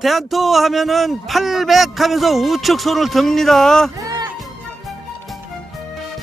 대한토 하면은 800 하면서 우측 손을 듭니다.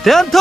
대한토!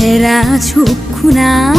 에라 좋구나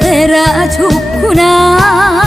에라 좋구나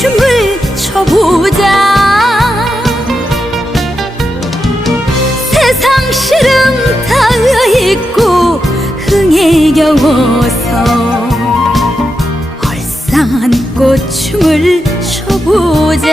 춤을 춰보자. 세상 시름 닿아있고 흥에 겨워서 얼싸안고 춤을 춰보자.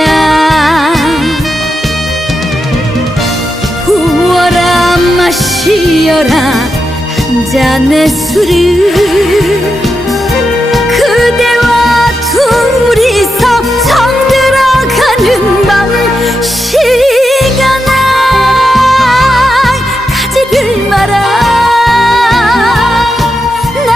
부어라 마시어라 한 잔의 술을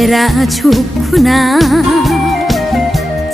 에라 좋구나.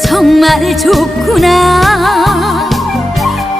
정말 좋구나.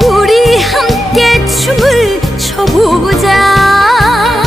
우리 함께 춤을 춰보자.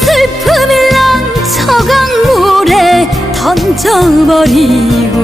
슬픔일랑 저강물에 던져버리고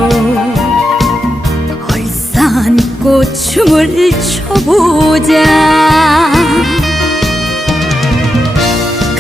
얼싸안고 춤을 춰보자.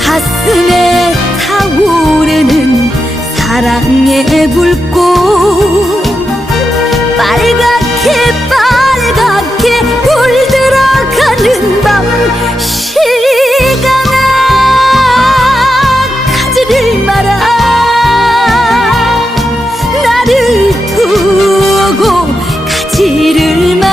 가슴에 타오르는 사랑의 불꽃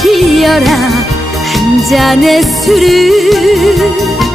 시어라. 한 잔의 술을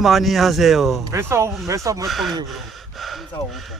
많이 하세요. 몇사 5분 몇사 몇 분이에요 그럼?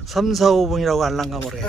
3, 4, 5분이라고 알랑가 모래.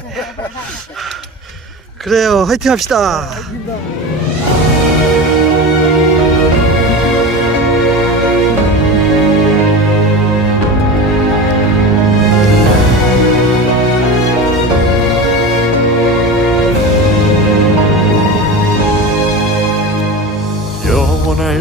그래요, 화이팅 합시다.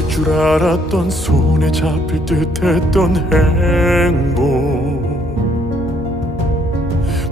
줄 알았던 손에 잡힐 듯했던 행복.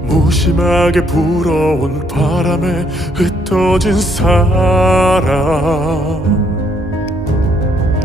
무심하게 불어온 바람에 흩어진 사랑.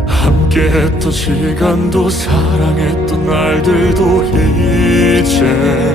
함께했던 시간도 사랑했던 날들도 이제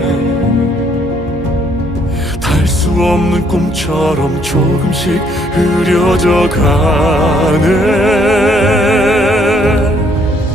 없는 꿈처럼 조금씩 흐려져 가네.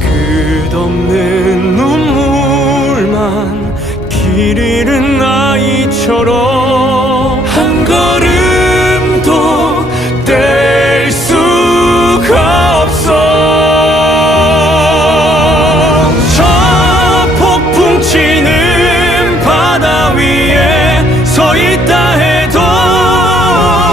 끝없는 눈물만 길 잃은 아이처럼 한 걸음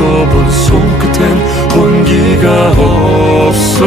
뻗어본 손끝엔 온기가 없어.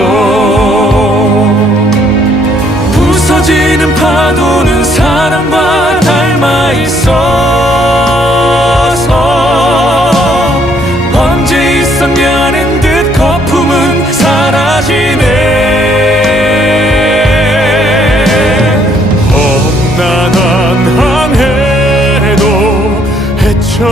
부서지는 파도는 사랑과 닮아 있어.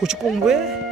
고축 공부에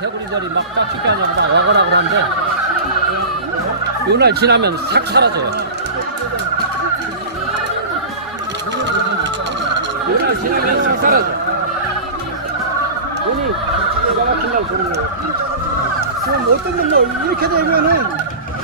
막 짝짓기 하냐보다 와거라 그러는데 요날 지나면 싹 사라져요. 요날 지나면 싹 사라져. 돈이 기가 막힌다고 그러는 거예요. 그럼 어떤 놈은 이렇게 되면은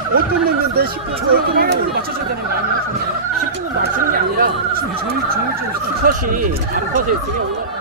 어떤 놈이 내 식구 어떤 놈이 맞춰줘야 되는 거 아니에요? 10분 맞추는 게 아니라 컷이 암컷에 있으면